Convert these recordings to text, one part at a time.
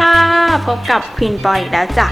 ค่ะ พบกับควีนปอยอีกแล้วจ้ะ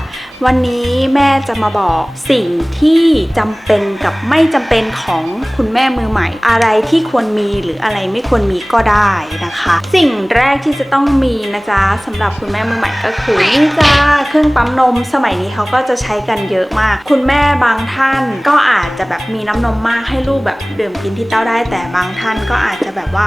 วันนี้แม่จะมาบอกสิ่งที่จำเป็นกับไม่จำเป็นของคุณแม่มือใหม่ อะไรที่ควรมีหรืออะไรไม่ควรมีก็ได้นะคะ สิ่งแรกที่จะต้องมีนะจ๊ะสำหรับคุณแม่มือใหม่ก็คือนี่จ้าเครื่องปั๊มนม สมัยนี้เขาก็จะใช้กันเยอะมาก คุณแม่บางท่านก็อาจจะแบบมีน้ำนมมากให้ลูกแบบดื่มกินที่เต้าได้ แต่บางท่านก็อาจจะแบบว่า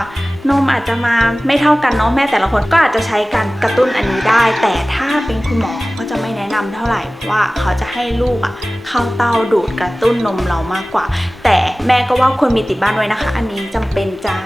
นมอาจจะมาไม่เท่ากันเนาะแม่แต่ละคนก็อาจจะใช้การกระตุ้นอันนี้ได้ แต่ถ้าเป็นคุณหมอ จะไม่แนะนำเท่าไหร่เพราะว่าเขาจะให้ลูกอะเข้าเต้าดูดกระตุ้นนมเรามากกว่า แต่แม่ก็ว่าควรมีติดบ้านไว้นะคะ อันนี้จำเป็นจ้า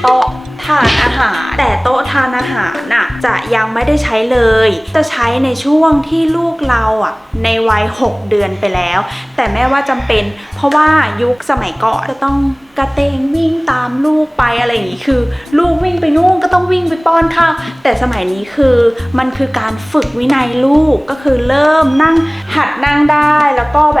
โต๊ะทานอาหาร แต่โต๊ะทานอาหารน่ะจะยังไม่ได้ใช้เลย จะใช้ในช่วงที่ลูกเราอะในวัย 6 เดือนไปแล้ว แต่แม่ว่าจำเป็น เพราะว่ายุคสมัยก่อนจะต้องกระเตงวิ่งตามลูกไปอะไรอย่างงี้คือ ลูกวิ่งไปนู่นก็ต้องวิ่งไปป้อนข้าวแต่สมัยนี้คือมันคือการฝึกวินัยลูกก็คือเริ่มนั่งหัดนั่งได้แล้วก็แบ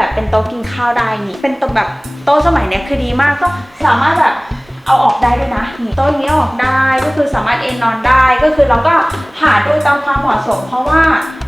บเป็นโต๊ะกินข้าวได้นี่เป็นโต๊ะแบบโต๊ะสมัยนี้คือดีมากก็สามารถแบบเอาออก ได้นนี่โต๊ะอย่างนี้อออกได้ก็คือสามารถเอนนอนได้ก็คือเราก็หาดูตามความเหมาะสม เพราะว่า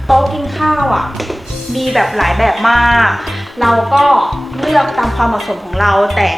โต๊ะกินข้าวอะมีแบบหลายแบบมาก เราก็เลือกตามความเหมาะสมของเรา แต่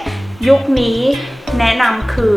ยุคนี้แนะนำคือ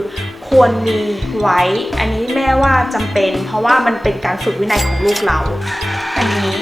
ควรมีไว้ อันนี้แม่ว่าจำเป็น เพราะว่ามันเป็นการฝึกวินัยของลูกเรา อันนี้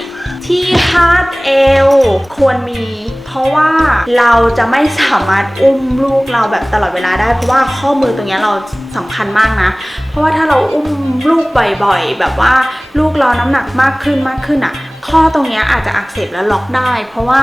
ที่คาดเอวควรมี เพราะว่าเราจะไม่สามารถอุ้มลูกเราแบบตลอดเวลาได้ เพราะว่าข้อมือตรงนี้เราสำคัญมากนะ เพราะว่าถ้าเราอุ้มลูกบ่อยๆ แบบว่าลูกเราน้ำหนักมากขึ้นมากขึ้นอะข้อตรงนี้อาจจะอักเสบและล็อกได้ เพราะว่า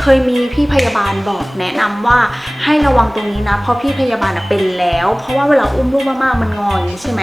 เคยมีพี่พยาบาลบอกแนะนำว่าให้ระวังตรงนี้นะ เพราะพี่พยาบาลเป็นแล้ว เพราะว่าเวลาอุ้มลูกมากๆมันงออย่างนี้ใช่ไหม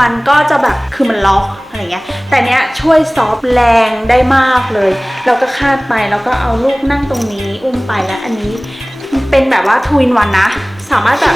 มันก็จะแบบคือมันล็อกอะไรเงี้ย แต่เนี้ยช่วยซอฟแรงได้มากเลย เราก็คาดไปแล้วก็เอาลูกนั่งตรงนี้อุ้มไปแล้วอันนี้เป็นแบบว่าทวินวันนะ สามารถแบบ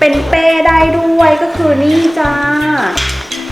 เป็นเป้ได้ด้วยก็คือนี่จ้า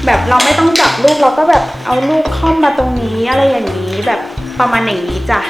แบบเราไม่ต้องจับลูกเราก็แบบเอาลูกค่อมมาตรงนี้อะไรอย่างนี้แบบประมาณอย่างนี้จ้ะ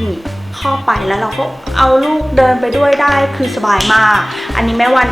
นี่ข้อไปแล้วเราก็เอาลูกเดินไปด้วยได้คือสบายมาก อันนี้แม่วัน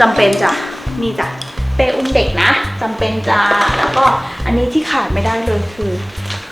จำเป็นจ้ะนี่จ้ะ เปอุ้มเด็กนะจำเป็นจ้ะแล้วก็อันนี้ที่ขาดไม่ได้เลยคือ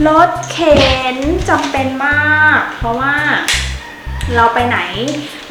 รถเข็นจำเป็นมาก เพราะว่าเราไปไหน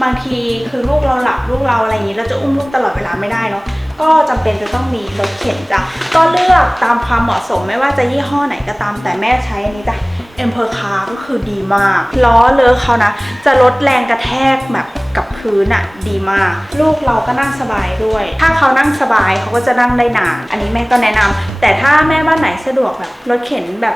บางทีคือลูกเราหลับลูกเราอะไรอย่างนี้ เราจะอุ้มลูกตลอดเวลาไม่ได้เนาะ ก็จำเป็นจะต้องมีรถเข็นจ้ะก็เลือกตามความเหมาะสมไม่ว่าจะยี่ห้อไหนก็ตามแต่แม่ใช้อันนี้จ้ะ e m p e r c a r ก็คือดีมาก ล้อเลอเขานะ จะลดแรงกระแทกแบบกับพื้นอะดีมาก ลูกเราก็นั่งสบายด้วย ถ้าเขานั่งสบายเขาก็จะนั่งได้นาน อันนี้แม่ก็แนะนำแต่ถ้าแม่บ้านไหนสะดวกแบบรถเข็นแบบ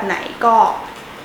ไหนก็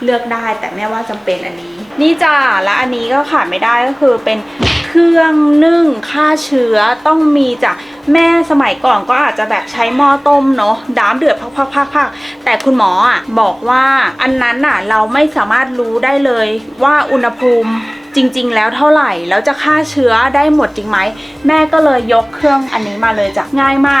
เลือกได้แต่แม่ว่าจำเป็นอันนี้ นี่จ้าและอันนี้ก็ขาดไม่ได้ก็คือเป็นเครื่องนึ่งฆ่าเชื้อต้องมีจ้ะแม่สมัยก่อนก็อาจจะแบบใช้หม้อต้มเนาะน้ำเดือดพักๆๆๆแต่คุณหมออะบอกว่าอันนั้นน่ะเราไม่สามารถรู้ได้เลยว่าอุณหภูมิจริง ๆ แล้วเท่าไหร่แล้วจะฆ่าเชื้อได้หมดจริงไหมแม่ก็เลยยกเครื่องอันนี้มาเลยจ้ะง่ายมา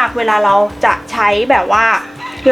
ก เวลาเราจะใช้แบบว่า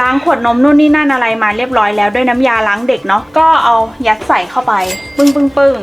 ล้างขวดนมนู่นนี่นั่นอะไรมาเรียบร้อยแล้วด้วยน้ำยาล้างเด็กเนาะก็เอายัดใส่เข้าไป ปึ้งปึ้งปึ้ง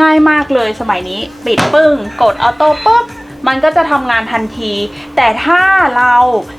ง่ายมากเลยสมัยนี้ปิดปึ้ง กดออโต้ปุ๊บมันก็จะทำงานทันที แต่ถ้าเรา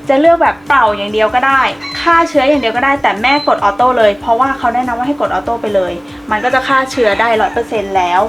จะเลือกแบบเป่าอย่างเดียวก็ได้ ฆ่าเชื้ออย่างเดียวก็ได้ แต่แม่กดออโต้เลย เพราะว่าเขาแนะนำว่าให้กดออโต้ไปเลย มันก็จะฆ่าเชื้อได้ร้อยเปอร์เซ็นต์แล้ว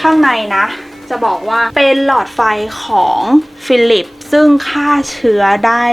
ข้างในนะ จะบอกว่าเป็นหลอดไฟของฟิลิปซึ่งฆ่าเชื้อได้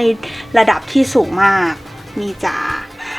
ระดับที่สูงมาก นี่จ้า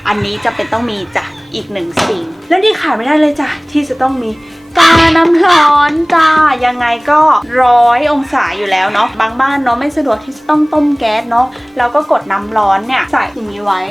อันนี้จะเป็นต้องมีจ้ะอีกหนึ่งสิ่ง แล้วที่ขาดไม่ได้เลยจ้ะที่จะต้องมีกาน้ำร้อนจ้ายังไงก็ร้อยองศาอยู่แล้วเนาะบางบ้านเนาะไม่สะดวกที่จะต้องต้มแก๊สเนาะเราก็กดน้ำร้อนเนี่ยใส่อย่างนี้ไว้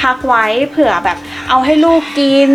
พักไว้เผื่อแบบเอาให้ลูกกิน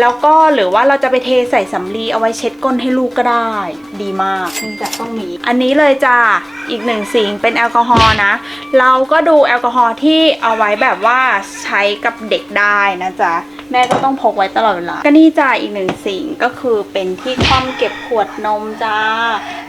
แล้วก็หรือว่าเราจะไปเทใส่สำลีเอาไว้เช็ดก้นให้ลูกก็ได้ ดีมากนี่จะต้องมี อันนี้เลยจ้าอีกหนึ่งสิ่งเป็นแอลกอฮอล์นะ เราก็ดูแอลกอฮอล์ที่เอาไว้แบบว่าใช้กับเด็กได้นะจ๊ะแม่ก็ต้องพกไว้ตลอดเวลา ก็นี่จ้าอีกหนึ่งสิ่งก็คือเป็นที่คว่ำเก็บขวดนมจ้า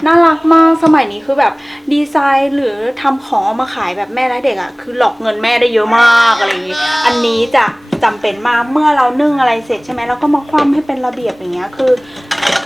น่ารักมากสมัยนี้คือแบบดีไซน์หรือทำของเอามาขายแบบแม่และเด็กอะ่ะคือหลอกเงินแม่ได้เยอะมากอะไรอย่างงี้ อันนี้จะ จำเป็นมากเมื่อเรานึ่งอะไรเสร็จใช่ไหมเราก็มาคว่ำให้เป็นระเบียบอย่างเงี้ยคือ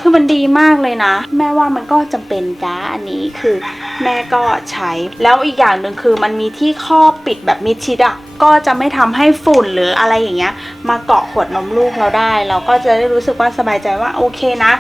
คือมันดีมากเลยนะ แม่ว่ามันก็จำเป็นจ้าอันนี้คือแม่ก็ใช้ แล้วอีกอย่างหนึ่งคือมันมีที่ครอบปิดแบบมิดชิดอะก็จะไม่ทำให้ฝุ่นหรืออะไรอย่างเงี้ย มาเกาะขวดนมลูกเราได้ เราก็จะได้รู้สึกว่าสบายใจว่าโอเคนะ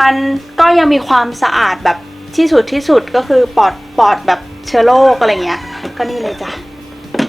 มันก็ยังมีความสะอาดแบบที่สุดที่สุดก็คือปลอดปลอดแบบเชื้อโรคอะไรเงี้ย ก็นี่เลยจ้ะ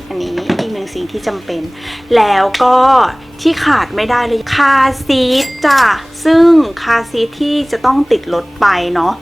อันนี้ ที่จำเป็น แล้วก็ที่ขาดไม่ได้เลยคาซีทจ้ะซึ่งคาซีทที่จะต้องติดรถไปเนาะ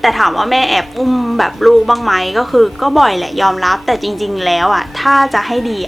แต่ถามว่าแม่แอบอุ้มแบบลูกบ้างไหมก็คือ ก็บ่อยแหละยอมรับ แต่จริง ๆ แล้วอะ่ะ ถ้าจะให้ดี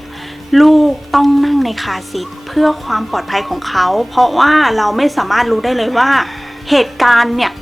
ลูกต้องนั่งในคาซีทเพื่อความปลอดภัยของเขา เพราะว่าเราไม่สามารถรู้ได้เลยว่าเหตุการณ์เนี่ย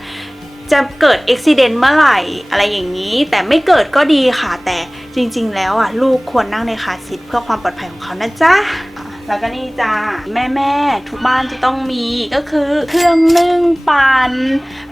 จะเกิดอุบิเหตุเมื่อไหร่อะไรอย่างนี้ แต่ไม่เกิดก็ดีค่ะ แต่จริง ๆ แล้วอะลูกควรนั่งในคาร์ซีทเพื่อความปลอดภัยของเขานะจ๊ะแล้วก็นี่จ้าแม่แม่ๆทุกบ้านจะต้องมีก็คือเครื่องนึ่งปัน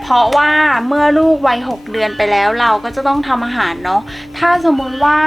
เพราะว่าเมื่อลูกวัย 6 เดือนไปแล้วเราก็จะต้องทำอาหารเนาะถ้าสมมุติว่า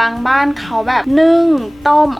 บางบ้านเขาแบบนึ่งต้ม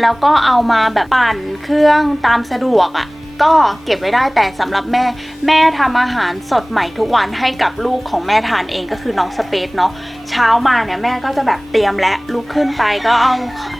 แล้วก็เอามาแบบปั่นเครื่องตามสะดวกอะ่ะ ก็เก็บไว้ได้แต่สำหรับแม่แม่ทำอาหารสดใหม่ทุกวันให้กับลูกของแม่ทานเองก็คือน้องสเปซเนาะเช้ามาเนี่ยแม่ก็จะแบบเตรียมและลุกขึ้นไปก็เอา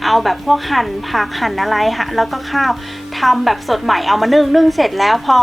เอาแบบพวกหั่นผักหั่นอะไรฮะแล้วก็ข้าวทำแบบสดใหม่เอามานึ่งนึ่งเสร็จแล้วพอ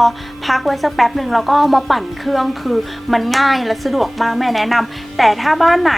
พักไว้สักแป๊บหนึ่งแล้วก็เอามาปั่นเครื่องคือมันง่ายและสะดวกมากแม่แนะนำแต่ถ้าบ้านไหน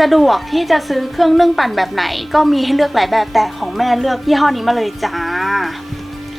สะดวกที่จะซื้อเครื่องนึ่งปั่นแบบไหน ก็มีให้เลือกหลายแบบแต่ของแม่เลือกยี่ห้อนี้มาเลยจ้า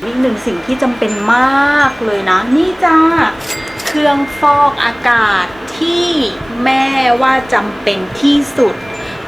อีกหนึ่งสิ่งที่จำเป็นมากเลยนะ นี่จ้าเครื่องฟอกอากาศที่แม่ว่าจำเป็นที่สุด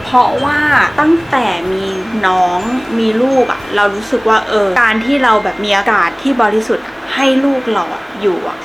เพราะว่าตั้งแต่มีน้องมีลูกอะเรารู้สึกว่าเออการที่เราแบบมีอากาศที่บริสุทธิ์ให้ลูกเราอะอยู่อะ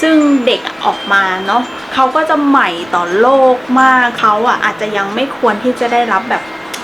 ซึ่งเด็กออกมาเนาะเขาก็จะใหม่ต่อโลกมากเขาอะอาจจะยังไม่ควรที่จะได้รับแบบ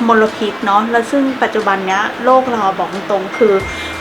มลพิษเนาะแล้วซึ่งปัจจุบันเนี้ยโลกเราบอกตรงคือ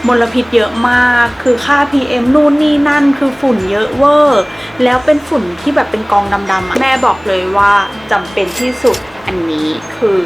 มลพิษเยอะมาก คือค่า PM นู่นนี่นั่นคือฝุ่นเยอะเวอร์ แล้วเป็นฝุ่นที่แบบเป็นกองดำๆอะแม่บอกเลยว่าจำเป็นที่สุดอันนี้คือ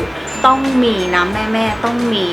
ต้องมีนะแม่แม่ๆต้องมี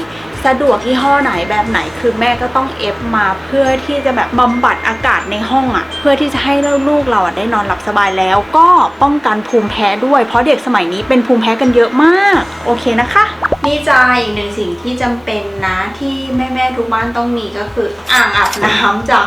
สะดวกที่ห้อไหนแบบไหนคือแม่ก็ต้องเอฟมาเพื่อที่จะแบบบำบัดอากาศในห้องอะ่ะ เพื่อที่จะให้ลูกเราอะได้นอนหลับสบายแล้วก็ป้องกันภูมิแพ้ด้วยเพราะเด็กสมัยนี้เป็นภูมิแพ้กันเยอะมาก โอเคนะคะ นี่จ้าอีกหนึ่งสิ่งที่จำเป็นนะที่แม่ๆทุกบ้านต้องมีก็คืออ่างอาบน้ำจ้ะ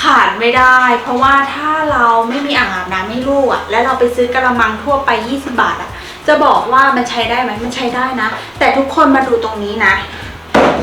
ขาดไม่ได้ เพราะว่าถ้าเราไม่มีอ่างอาบน้ำให้ลูกอะ่ะ แล้วเราไปซื้อกระมังทั่วไป 20 บาทอะ่ะ จะบอกว่ามันใช้ได้ไหมมันใช้ได้นะ แต่ทุกคนมาดูตรงนี้นะ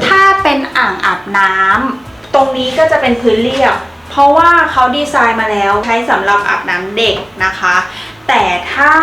ถ้าเป็นอ่างอาบน้ำตรงนี้ก็จะเป็นพื้นเรียบ เพราะว่าเขาดีไซน์มาแล้วใช้สำหรับอาบน้ำเด็กนะคะ แต่ถ้า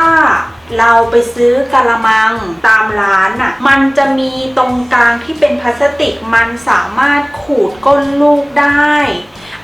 เราไปซื้อกะละมังตามร้านอะ มันจะมีตรงกลางที่เป็นพลาสติก มันสามารถขูดก้นลูกได้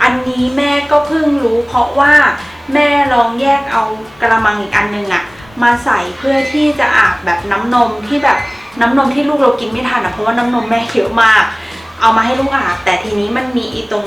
อันนี้แม่ก็เพิ่งรู้ เพราะว่าแม่ลองแยกเอากระมังอีกอันหนึงอะมาใส่เพื่อที่จะอาบแบบน้ำนมที่แบบน้ำนมที่ลูกเรากินไม่ทันอะเพราะว่าน้ำนมแม่เยอะมาก เอามาให้ลูกอาบแต่ทีนี้มันมีอีตรง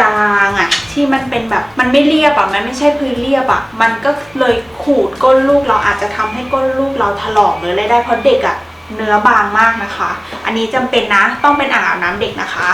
กลางอะที่มันเป็นแบบมันไม่เรียบอะมันไม่ใช่พื้นเรียบอะมันก็เลยขูดก้นลูกเราอาจจะทำให้ก้นลูกเราถลอกหรืออะไรได้เพราะเด็กอะเนื้อบางมากนะคะ อันนี้จำเป็นนะต้องเป็นอ่างอาบน้ำเด็กนะคะ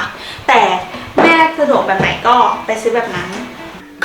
แต่แม่สะดวกแบบไหนก็ไปซื้อแบบนั้น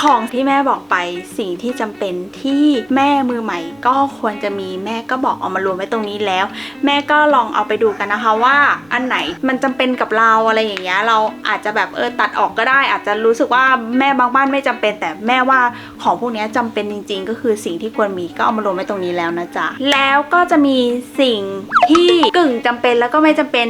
ของที่แม่บอกไปสิ่งที่จำเป็นที่แม่มือใหม่ ก็ควรจะมีแม่ก็บอกเอามารวมไว้ตรงนี้แล้ว แม่ก็ลองเอาไปดูกันนะคะว่าอันไหนมันจำเป็นกับเราอะไรอย่างเงี้ยเราอาจจะแบบเออตัดออกก็ได้ อาจจะรู้สึกว่าแม่บางบ้านไม่จำเป็น แต่แม่ว่าของพวกนี้ยจำเป็นจริง ๆ ก็คือสิ่งที่ควรมีก็เอามารวมไว้ตรงนี้แล้วนะจ๊ะแล้วก็จะมีสิ่งที่กึ่งจำเป็นแล้วก็ไม่จำเป็น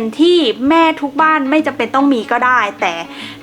ที่แม่ทุกบ้านไม่จำเป็นต้องมีก็ได้ แต่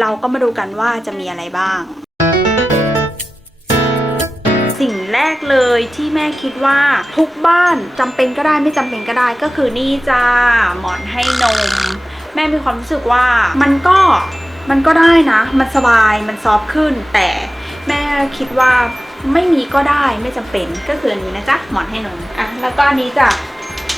เราก็มาดูกันว่าจะมีอะไรบ้าง แรกเลยที่แม่คิดว่าทุกบ้านจำเป็นก็ได้ไม่จำเป็นก็ได้ก็คือนี่จ้าหมอนให้นม แม่มีความรู้สึกว่ามันก็มันก็ได้นะ มันสบายมันซอฟขึ้น แต่แม่คิดว่าไม่มีก็ได้ไม่จำเป็นก็คืออันนี้นะจ๊ะหมอนให้นมอะแล้วก็อันนี้จ้ะ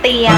เตียง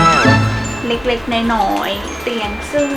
เล็กๆน้อยๆเตียงซึ่ง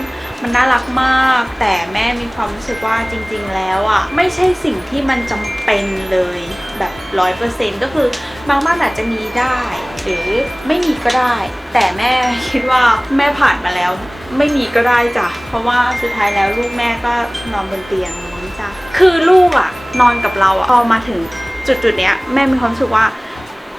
มันน่ารักมาก แต่แม่มีความรู้สึกว่าจริง ๆ แล้วอะไม่ใช่สิ่งที่มันจำเป็นเลยแบบร้อยเปอร์เซ็นต์ก็คือบางบ้านอาจจะมีได้ หรือไม่มีก็ได้ แต่แม่คิดว่าแม่ผ่านมาแล้ว ไม่มีก็ได้จ้ะเพราะว่าสุดท้ายแล้วลูกแม่ก็นอนบนเตียงนี้จ้ะคือลูกอะนอนกับเราอะพอมาถึงจุดๆเนี้ยแม่มีความรู้สึกว่า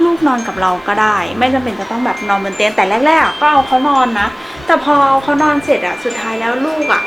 ลูกนอนกับเราก็ได้ ไม่จำเป็นจะต้องแบบนอนบนเตียงแต่แรกๆก็เอาเขานอนนะ แต่พอเขานอนเสร็จอะสุดท้ายแล้วลูกอะ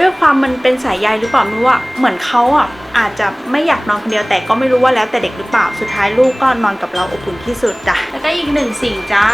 ด้วยความมันเป็นสายใยหรือเปล่าไม่รู้อะเหมือนเขาอะอาจจะไม่อยากนอนคนเดียวแต่ก็ไม่รู้ว่าแล้วแต่เด็กหรือเปล่าสุดท้ายลูกก็นอนกับเราอบอุ่นที่สุดจ้ะแล้วก็อีกหนึ่งสิ่งจ้า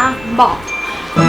บอก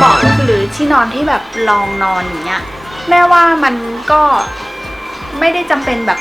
บอกหรือที่นอนที่แบบรองนอนอย่างเงี้ยแม่ว่ามันก็ไม่ได้จำเป็นแบบ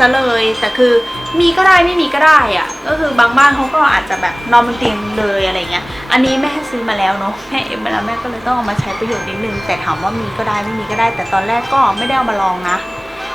ซะเลย แต่คือมีก็ได้ไม่มีก็ได้อะก็คือบางบ้านเขาก็อาจจะแบบนอนบนเตียงเลยอะไรเงี้ย อันนี้แม่ซื้อมาแล้วเนาะแม่เอ็มมาแล้วแม่ก็เลยต้องเอามาใช้ประโยชน์นิดนึงแต่ถามว่ามีก็ได้ไม่มีก็ได้ แต่ตอนแรกก็ไม่ได้เอามาลองนะ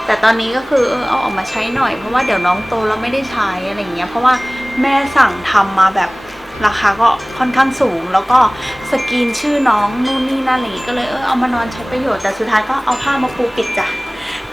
แต่ตอนนี้ก็คือเออเอาออกมาใช้หน่อยเพราะว่าเดี๋ยวน้องโตแล้วไม่ได้ใช้อะไรเงี้ยเพราะว่าแม่สั่งทำมาแบบราคาก็ค่อนข้างสูงแล้วก็สกรีนชื่อน้องนู่นนี่นั่นอะไรก็เลยเออเอามานอนใช้ประโยชน์แต่สุดท้ายก็เอาผ้ามาปูปิดจ้ะ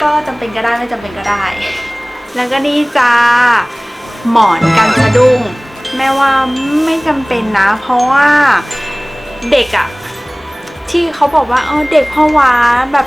ก็จำเป็นก็ได้ไม่จำเป็นก็ได้ แล้วก็นี่จ้าหมอนกันสะดุ้งแม่ว่าไม่จำเป็นนะ เพราะว่าเด็กอะที่เขาบอกว่าเออเด็กพ่อวาแบบ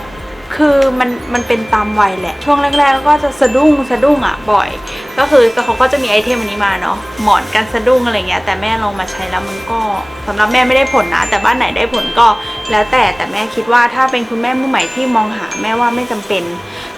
คือมันมันเป็นตามวัยแหละ ช่วงแรก ๆ ก็จะสะดุ้งสะดุ้งอะบ่อย ก็คือเขาก็จะมีไอเทมอันนี้มาเนาะหมอนกันสะดุ้งอะไรเงี้ยแต่แม่ลองมาใช้แล้วมันก็สำหรับแม่ไม่ได้ผลนะ แต่บ้านไหนได้ผลก็แล้วแต่แต่แม่คิดว่าถ้าเป็นคุณแม่มือใหม่ที่มองหาแม่ว่าไม่จำเป็น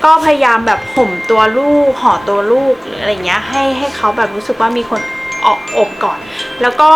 ก็พยายามแบบห่มตัวลูกห่อตัวลูกหรืออะไรเงี้ยให้ให้เขาแบบรู้สึกว่ามีคนออกอบก่อน แล้วก็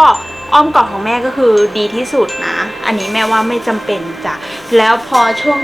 อ้อมกอดของแม่ก็คือดีที่สุดนะ อันนี้แม่ว่าไม่จำเป็นจ้ะแล้วพอช่วง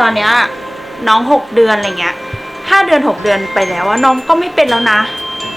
ตอนเนี้ยน้องหกเดือนอะไรเงี้ยห้าเดือนหกเดือนไปแล้วว่าน้องก็ไม่เป็นแล้วนะ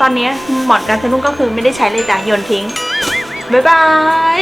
ตอนนี้หมอนกันสนุกก็คือไม่ได้ใช้เลยจ้ะโยนทิ้งบ๊ายบาย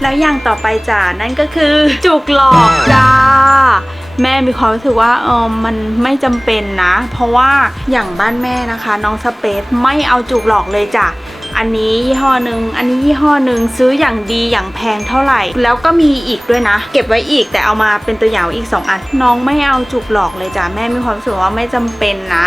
แล้วอย่างต่อไปจ้ะนั่นก็คือจุกหลอกจ้า แม่มีความรู้สึกว่าเออมันไม่จำเป็นนะ เพราะว่าอย่างบ้านแม่นะคะ น้องสเปซไม่เอาจุกหลอกเลยจ้ะอันนี้ยี่ห้อหนึ่งอันนี้ยี่ห้อหนึ่งซื้ออย่างดีอย่างแพงเท่าไหร่ แล้วก็มีอีกด้วยนะ เก็บไว้อีกแต่เอามาเป็นตัวอย่างอีก 2 อัน น้องไม่เอาจุกหลอกเลยจ้ะแม่มีความรู้สึกว่าไม่จำเป็นนะ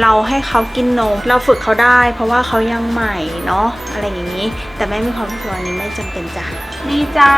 เราให้เขากินนม เราฝึกเขาได้ เพราะว่าเขายังใหม่เนาะอะไรอย่างนี้ แต่แม่มีความรู้สึกว่าอันนี้ไม่จำเป็นจ้ะนี่จ้า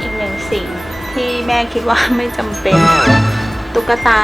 อีกหนึ่งสิ่ง ที่แม่คิดว่าไม่จำเป็นตุ๊กตา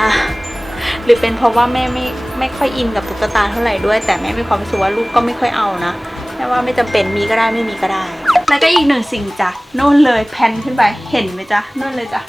หรือเป็นเพราะว่าแม่ไม่ไม่ค่อยอินกับตุ๊กตาเท่าไหร่ด้วย แต่แม่มีความรู้สึกว่าลูกก็ไม่ค่อยเอานะแม่ว่าไม่จำเป็นมีก็ได้ไม่มีก็ได้ แล้วก็อีกหนึ่งสิ่งจ้ะนู่นเลยแผ่นขึ้นไปเห็นไหมจ๊ะนู่นเลยจ้ะ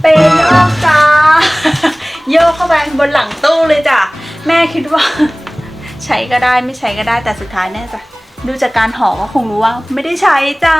เปย์โยกจ้าโยกเข้าไปบนหลังตู้เลยจ้ะแม่คิดว่า ใช้ก็ได้ไม่ใช้ก็ได้แต่สุดท้ายแน่จ้ะดูจากการห่อก็คงรู้ว่า ไม่ได้ใช้จ้า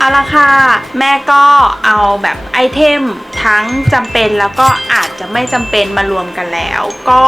เอาละค่ะ แม่ก็เอาแบบไอเทมทั้งจำเป็นแล้วก็อาจจะไม่จำเป็นมารวมกันแล้ว ก็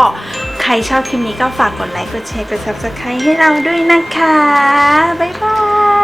ใครชอบคลิปนี้ก็ฝากกดไลค์ กดแชร์ กด subscribe ให้เราด้วยนะคะ บ๊ายบาย